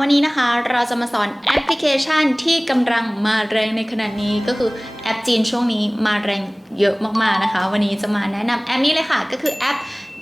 วันนี้นะคะเราจะมาสอนแอปพลิเคชันที่กำลังมาแรงในขณะนี้ก็คือแอปจีนช่วงนี้มาแรงเยอะมากๆนะคะ วันนี้จะมาแนะนำแอปนี้เลยค่ะ ก็คือแอป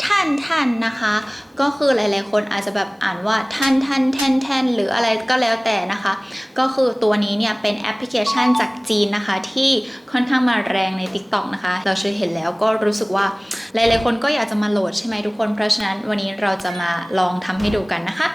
ท่านท่านนะคะ ก็คือหลาย ๆ คนอาจจะแบบอ่านว่าท่านท่านแทนแทนหรืออะไรก็แล้วแต่นะคะ ก็คือตัวนี้เนี่ยเป็นแอปพลิเคชันจากจีนนะคะ ที่ค่อนข้างมาแรงใน TikTok นะคะ เราเคยเห็นแล้วก็รู้สึกว่าหลาย ๆ คนก็อยากจะมาโหลดใช่ไหมทุกคน เพราะฉะนั้นวันนี้เราจะมาลองทำให้ดูกันนะคะ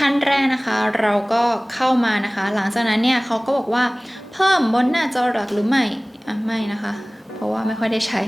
ขั้นแรกนะคะ เราก็เข้ามานะคะ หลังจากนั้นเนี่ยเขาก็บอกว่าเพิ่มบนหน้าจอหลักหรือไม่อะไม่นะคะ เพราะว่าไม่ค่อยได้ใช้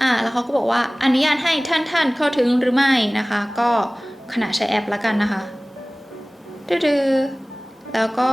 อ่าแล้วเขาก็บอกว่าอนุญาตให้ท่านท่านเข้าถึงหรือไม่นะคะ ก็ขณะใช้แอปละกันนะคะดื้อแล้วก็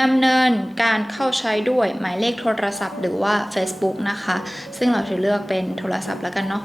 ดำเนินการเข้าใช้ด้วยหมายเลขโทรศัพท์ หรือว่า Facebook นะคะ ซึ่งเราจะเลือกเป็นโทรศัพท์แล้วกันเนาะ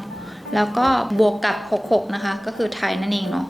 แล้วก็บวกกับ 66 นะคะ ก็คือไทยนั่นเองเนาะ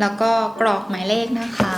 แล้วก็กรอกหมายเลขนะคะ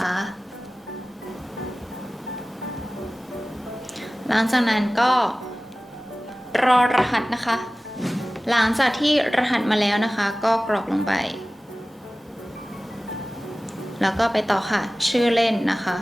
หลังจากนั้นก็รอรหัสนะคะ หลังจากที่รหัสมาแล้วนะคะ ก็กรอกลงไป แล้วก็ไปต่อค่ะ ชื่อเล่นนะคะ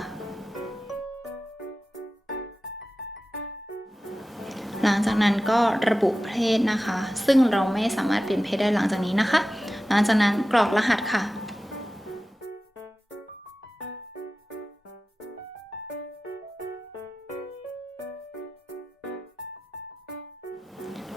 หลังจากนั้นก็ระบุเพศนะคะ ซึ่งเราไม่สามารถเปลี่ยนเพศได้หลังจากนี้นะคะ หลังจากนั้นกรอกรหัสค่ะ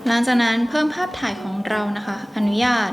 หลังจากนั้นเพิ่มภาพถ่ายของเรานะคะ อนุญาต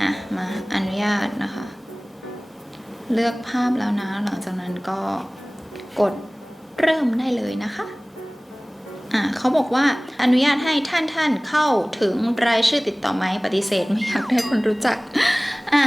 อะ มาอนุญาตนะคะ เลือกภาพแล้วนะ หลังจากนั้นก็กดเริ่มได้เลยนะคะ อะเขาบอกว่าอนุญาตให้ท่านท่านเข้าถึงรายชื่อติดต่อไหมปฏิเสธไม่อยากได้คนรู้จัก อะ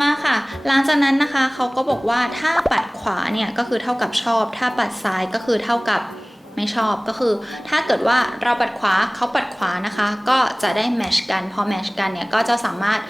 มาค่ะ หลังจากนั้นนะคะเขาก็บอกว่าถ้าปัดขวาเนี่ยก็คือเท่ากับชอบ ถ้าปัดซ้ายก็คือเท่ากับ ไม่ชอบก็คือ ถ้าเกิดว่าเราปัดขวาเขาปัดขวานะคะ ก็จะได้แมชกัน พอแมชกันเนี่ยก็จะสามารถ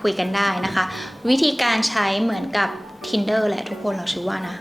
คุยกันได้นะคะ วิธีการใช้เหมือนกับ Tinder แหละทุกคนเราชื่อว่านะ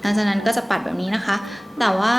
หลังจากนั้นก็จะปัดแบบนี้นะคะ แต่ว่า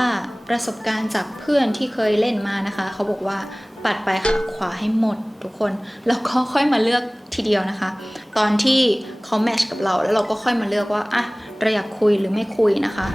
ประสบการณ์จากเพื่อนที่เคยเล่นมานะคะ เขาบอกว่าปัดไปค่ะขวาให้หมดทุกคน แล้วก็ค่อยมาเลือกทีเดียวนะคะ ตอนที่เขาแมชกับเราแล้วเราก็ค่อยมาเลือกว่าอะเราอยากคุยหรือไม่คุยนะคะ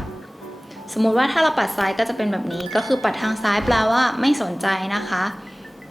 สมมุติว่าถ้าเราปัดซ้ายก็จะเป็นแบบนี้ ก็คือปัดทางซ้ายแปลว่าไม่สนใจนะคะ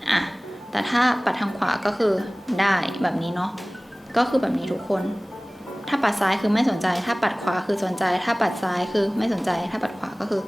อะแต่ถ้าปัดทางขวาก็คือได้แบบนี้เนาะก็คือแบบนี้ทุกคน ถ้าปัดซ้ายคือไม่สนใจ ถ้าปัดขวาคือสนใจ ถ้าปัดซ้ายคือไม่สนใจ ถ้าปัดขวาก็คือ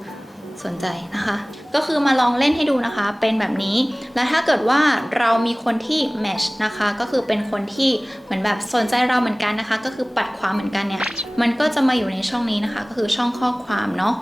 สนใจนะคะ ก็คือมาลองเล่นให้ดูนะคะ เป็นแบบนี้ แล้วถ้าเกิดว่าเรามีคนที่แมชนะคะ ก็คือเป็นคนที่เหมือนแบบสนใจเราเหมือนกันนะคะ ก็คือปัดขวาเหมือนกันเนี่ย มันก็จะมาอยู่ในช่องนี้นะคะ ก็คือช่องข้อความเนาะ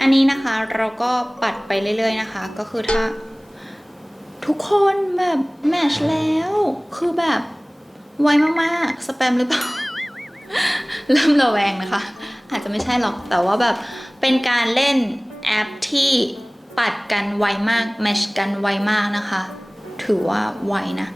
อันนี้นะคะเราก็ปัดไปเรื่อยๆนะคะ ก็คือถ้าทุกคนแบบแมชแล้ว คือแบบไวมากๆ สแปมหรือเปล่า เริ่มระแวงนะคะ อาจจะไม่ใช่หรอกแต่ว่าแบบเป็นการเล่นแอปที่ปัดกันไวมากแมชกันไวมากนะคะ ถือว่าไวนะ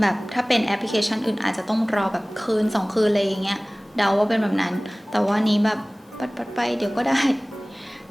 แบบถ้าเป็นแอปพลิเคชันอื่นอาจจะต้องรอแบบคืนสองคืนอะไรอย่างเงี้ยเดาว่าเป็นแบบนั้น แต่ว่านี้แบบปัดปัดๆไปเดี๋ยวก็ได้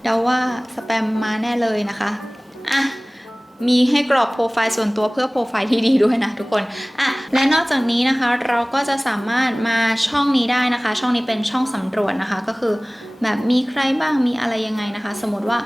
เดาว่าสแปมมาแน่เลยนะคะอะมีให้กรอกโปรไฟล์ส่วนตัวเพื่อโปรไฟล์ที่ดีด้วยนะทุกคนอะและนอกจากนี้นะคะเราก็จะสามารถมาช่องนี้ได้นะคะ ช่องนี้เป็นช่องสำรวจนะคะ ก็คือแบบมีใครบ้างมีอะไรยังไงนะคะ สมมติว่า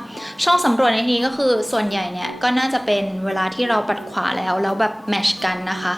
ช่องสำรวจในที่นี้ก็คือส่วนใหญ่เนี่ยก็น่าจะเป็นเวลาที่เราปัดขวาแล้วแล้วแบบแมชกันนะคะ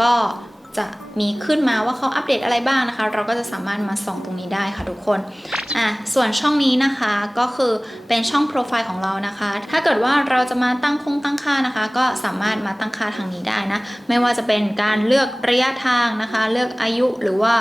ก็ จะมีขึ้นมาว่าเขาอัปเดตอะไรบ้างนะคะ เราก็จะสามารถมาส่องตรงนี้ได้ค่ะทุกคนอะส่วนช่องนี้นะคะก็คือเป็นช่องโปรไฟล์ของเรานะคะ ถ้าเกิดว่าเราจะมาตั้งคงตั้งค่านะคะ ก็สามารถมาตั้งค่าทางนี้ได้นะ ไม่ว่าจะเป็นการเลือกระยะทางนะคะ เลือกอายุหรือว่า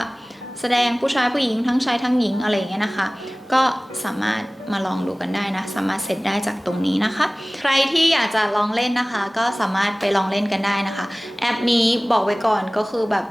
แสดงผู้ชายผู้หญิงทั้งชายทั้งหญิงอะไรอย่างเงี้ยนะคะ ก็สามารถมาลองดูกันได้นะ สามารถเสร็จได้จากตรงนี้นะคะ ใครที่อยากจะลองเล่นนะคะ ก็สามารถไปลองเล่นกันได้นะคะ แอปนี้บอกไว้ก่อนก็คือแบบ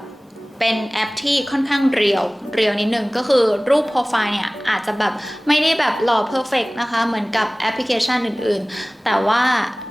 เป็นแอปที่ค่อนข้างเรียวเรียวนิดนึงก็คือรูปโปรไฟล์เนี่ยอาจจะแบบไม่ได้แบบหล่อเพอร์เฟกนะคะ เหมือนกับแอปพลิเคชันอื่นๆ แต่ว่า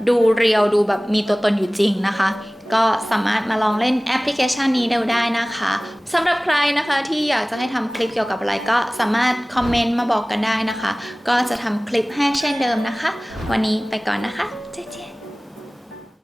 ดูเรียวดูแบบมีตัวตนอยู่จริงนะคะ ก็สามารถมาลองเล่นแอปพลิเคชันนี้ดูได้นะคะสำหรับใครนะคะที่อยากจะให้ทำคลิปเกี่ยวกับอะไรก็สามารถคอมเมนต์มาบอกกันได้นะคะ ก็จะทำคลิปให้เช่นเดิมนะคะ วันนี้ไปก่อนนะคะ เจ๊เจ๊